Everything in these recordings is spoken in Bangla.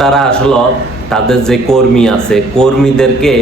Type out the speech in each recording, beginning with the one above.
তারা আসলে, তাদের যে কর্মী আছে, কর্মীদেরকে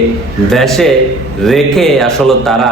দেশে রেখে আসলে তারা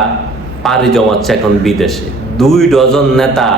পাড়ি জমাচ্ছে এখন বিদেশে। দুই ডজন নেতা,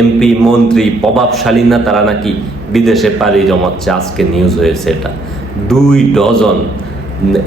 এমপি, মন্ত্রী, প্রভাবশালী নেতারা নাকি বিদেশে পাড়ি জমাচ্ছে, আজকে নিউজ হয়েছে এটা। দুই ডজন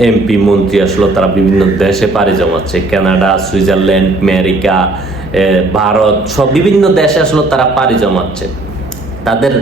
এমপি, মন্ত্রী আসলে, তারা বিভিন্ন দেশে পাড়ি জমাচ্ছে। কানাডা, সুইজারল্যান্ড, আমেরিকা ভারত, সব বিভিন্ন দেশে আসলে তারা পাড়ি জমাচ্ছে। তাদের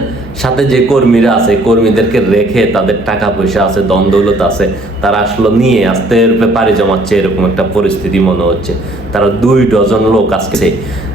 সাথে যে কর্মীরা আছে, কর্মীদেরকে রেখে তাদের টাকা পয়সা আছে দ্বন্দ্বলত আছে, তারা আসলে নিয়ে আসতে পাড়ি জমাচ্ছে, এরকম একটা পরিস্থিতি মনে হচ্ছে। তারা দুই ডজন লোক আসছে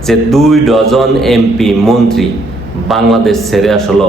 যে দুই ডজন এমপি মন্ত্রী বাংলাদেশ ছেড়ে আসলে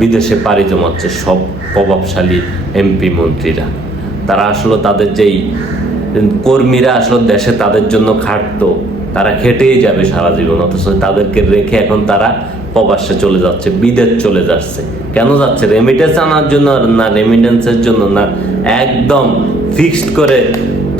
বিদেশে পাড়ি জমাচ্ছে সব প্রভাবশালী এমপি মন্ত্রীরা। তারা আসলে তাদের যেই কর্মীরা আসলে দেশে তাদের জন্য খাটতো তারা খেটেই যাবে সারা জীবন, অথচ তাদেরকে রেখে এখন তারা প্রবাসে চলে যাচ্ছে, বিদেশ চলে যাচ্ছে। কেন যাচ্ছে? রেমিটেন্স আনার জন্য না রেমিটেন্সের জন্য না, একদম ফিক্সড করে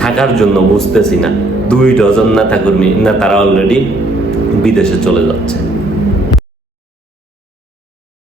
থাকার জন্য বুঝতেছি না। দুই ডজন না থাকুর না, তারা অলরেডি বিদেশে চলে যাচ্ছে।